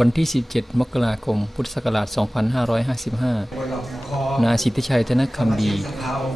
วันที่ 17 มกราคม พุทธศักราช 2555 นายสิทธิชัยธนคำดี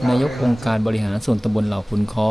นายกองค์การบริหารส่วนตำบลเหล่าพุนค้อ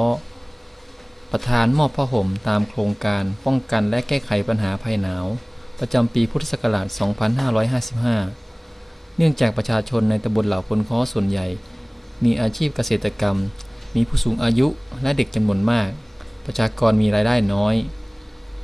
ประธานมอบผ้าห่มตามโครงการป้องกันและแก้ไขปัญหาภัยหนาว ประจำปีพุทธศักราช 2555 เนื่องจากประชาชนในตำบลเหล่าพุนค้อส่วนใหญ่ มีอาชีพเกษตรกรรม มีผู้สูงอายุและเด็กจำนวนมาก ประชากรมีรายได้น้อย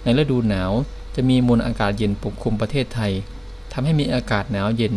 ในฤดูหนาว จะมีมวลอากาศเย็นปกคลุมประเทศไทยทำให้มีอากาศหนาวเย็น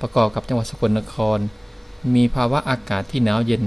ประกอบกับจังหวัดสกลนคร มีภาวะอากาศที่หนาวเย็น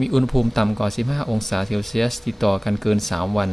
มีอุณหภูมิต่ำกว่า 15 องศาเซลเซียสติดต่อกันเกิน 3 วัน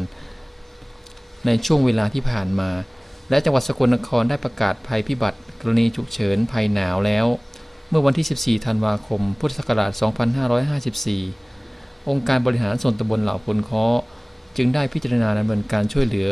ในช่วงเวลาที่ผ่านมา และจังหวัดสกลนครได้ประกาศภัยพิบัติ กรณีฉุกเฉินภัยหนาวแล้ว เมื่อวันที่ 14 ธันวาคม พุทธศักราช 2554 องค์การบริหารส่วนตำบลเหล่าพลคาะจึงได้พิจารณาดำเนินการช่วยเหลือ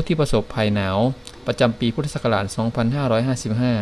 ผู้ที่ประสบภัยหนาว ประจำปีพุทธศักราช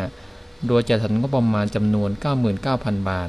2555 โดยจัดสรรงบประมาณจำนวน 99,000 บาท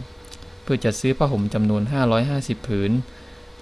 เพื่อจัดซื้อผ้าห่มจำนวน 550 ผืน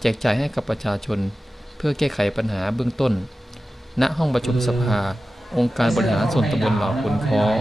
แจกจ่ายให้กับประชาชน เพื่อแก้ไขปัญหาเบื้องต้น ณห้องประชุมสภา องค์การบริหารส่วนตำบลเหล่าพลเคาะ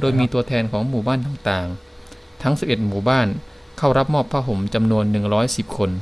โดยมีตัวแทนของหมู่บ้านต่างๆ ทั้ง 11 หมู่บ้านเข้ารับมอบผ้าห่มจำนวน 110 คน